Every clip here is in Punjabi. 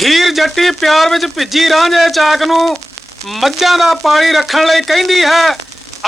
ਹੀਰ ਜੱਟੀ ਪਿਆਰ ਵਿੱਚ ਭਿੱਜੀ ਰਾਂਝੇ ਚਾਕ ਨੂੰ। ਮੱਝਾਂ ਦਾ ਪਾਣੀ ਰੱਖਣ ਲਈ ਕਹਿੰਦੀ ਹੈ,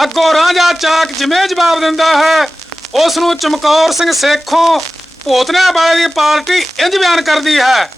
ਅੱਗੋਂ ਰਾਂਝਾ ਚਾਕ ਜਿਵੇਂ ਜਵਾਬ ਦਿੰਦਾ ਹੈ ਉਸ ਨੂੰ ਚਮਕੌਰ ਸਿੰਘ ਸੇਖੋਂ ਭੋਤਨੇ ਵਾਲੇ ਦੀ ਪਾਰਟੀ ਇੰਜ ਬਿਆਨ ਕਰਦੀ ਹੈ।